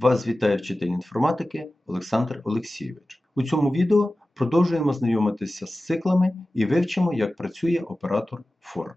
Вас вітає вчитель інформатики Олександр Олексійович. У цьому відео продовжуємо знайомитися з циклами і вивчимо, як працює оператор FOR.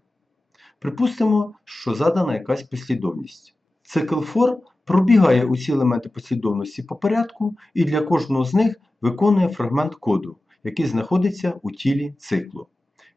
Припустимо, що задана якась послідовність. Цикл FOR пробігає усі елементи послідовності по порядку і для кожного з них виконує фрагмент коду, який знаходиться у тілі циклу.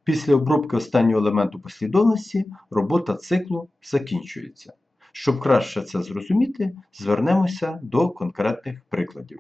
Після обробки останнього елементу послідовності робота циклу закінчується. Щоб краще це зрозуміти, звернемося до конкретних прикладів.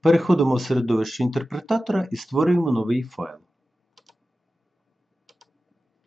Переходимо в середовище інтерпретатора і створюємо новий файл.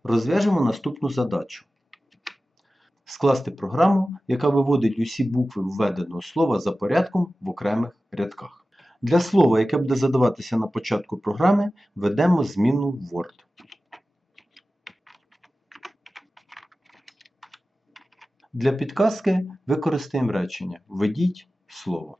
Розв'яжемо наступну задачу. Скласти програму, яка виводить усі букви введеного слова за порядком в окремих рядках. Для слова, яке буде задаватися на початку програми, введемо змінну Word. Для підказки використаємо речення Введіть слово.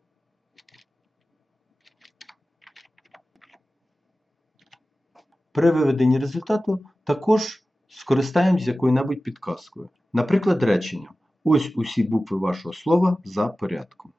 При виведенні результату також скористаємось якою-небудь підказкою. Наприклад, речення. Ось усі букви вашого слова за порядком.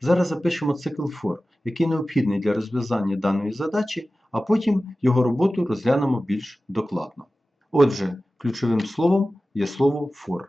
Зараз запишемо цикл for, який необхідний для розв'язання даної задачі, а потім його роботу розглянемо більш докладно. Отже, ключовим словом є слово for,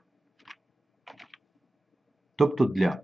тобто для.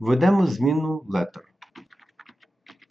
Введемо змінну letter.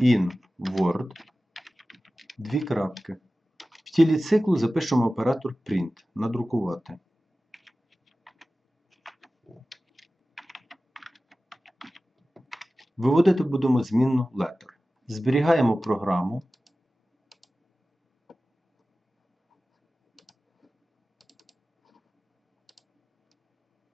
In Word. Дві крапки. В тілі циклу запишемо оператор print. Надрукувати. Виводити будемо змінну letter. Зберігаємо програму.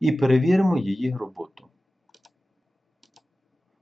І перевіримо її роботу.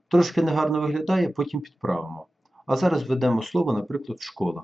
Трошки негарно виглядає, потім підправимо. А зараз введемо слово, наприклад, школа.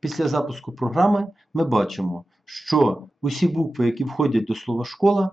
Після запуску програми ми бачимо, що усі букви, які входять до слова школа,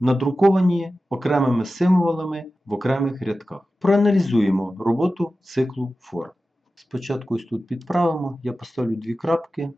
надруковані окремими символами в окремих рядках. Проаналізуємо роботу циклу for. Спочатку ось тут підправимо, я поставлю дві крапки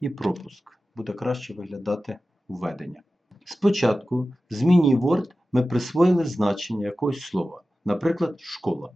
і пропуск. Буде краще виглядати введення. Спочатку в зміні Word ми присвоїли значення якогось слова, наприклад, школа.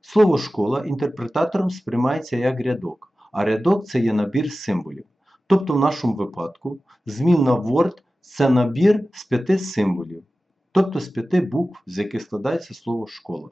Слово школа інтерпретатором сприймається як рядок, а рядок це є набір символів. Тобто в нашому випадку змінна Word це набір з п'яти символів, тобто з п'яти букв, з яких складається слово школа.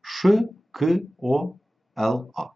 Ш, К, О, Л, А.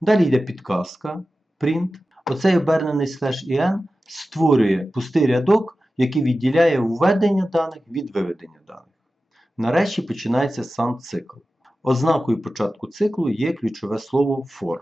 Далі йде підказка print. Оцей обернений слеш «ін» створює пустий рядок, який відділяє введення даних від виведення даних. Нарешті починається сам цикл. Ознакою початку циклу є ключове слово for.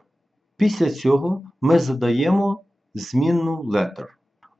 Після цього ми задаємо змінну letter.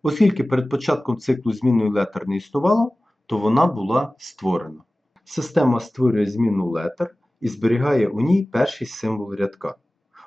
Оскільки перед початком циклу змінної letter не існувало, то вона була створена. Система створює змінну letter і зберігає у ній перший символ рядка.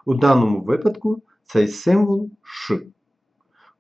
У даному випадку цей символ Ш.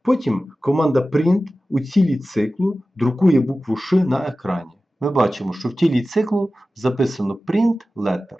Потім команда print у цілі циклу друкує букву Ш на екрані. Ми бачимо, що в тілі циклу записано print letter.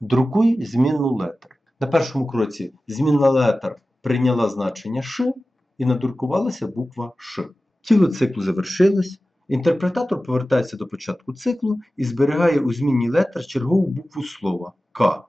Друкуй змінну letter. На першому кроці змінна letter прийняла значення Ш і надрукувалася буква Ш. Тіло циклу завершилось. Інтерпретатор повертається до початку циклу і зберігає у змінній letter чергову букву слова К.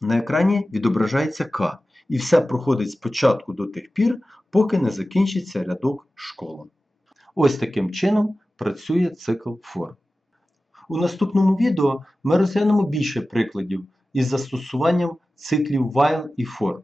На екрані відображається К. І все проходить спочатку до тих пір, поки не закінчиться рядок школа. Ось таким чином працює цикл for. У наступному відео ми розглянемо більше прикладів із застосуванням циклів while і for.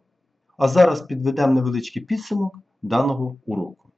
А зараз підведемо невеличкий підсумок даного уроку.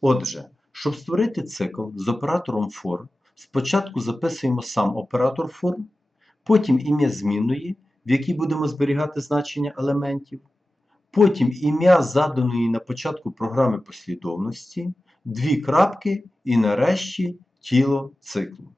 Отже, щоб створити цикл з оператором for, спочатку записуємо сам оператор for, потім ім'я змінної, в якій будемо зберігати значення елементів, потім ім'я заданої на початку програми послідовності, дві крапки і нарешті тіло циклу.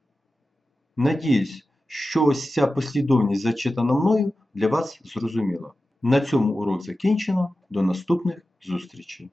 Надіюсь, що ось ця послідовність, зачитана мною, для вас зрозуміла. На цьому урок закінчено. До наступних зустрічей!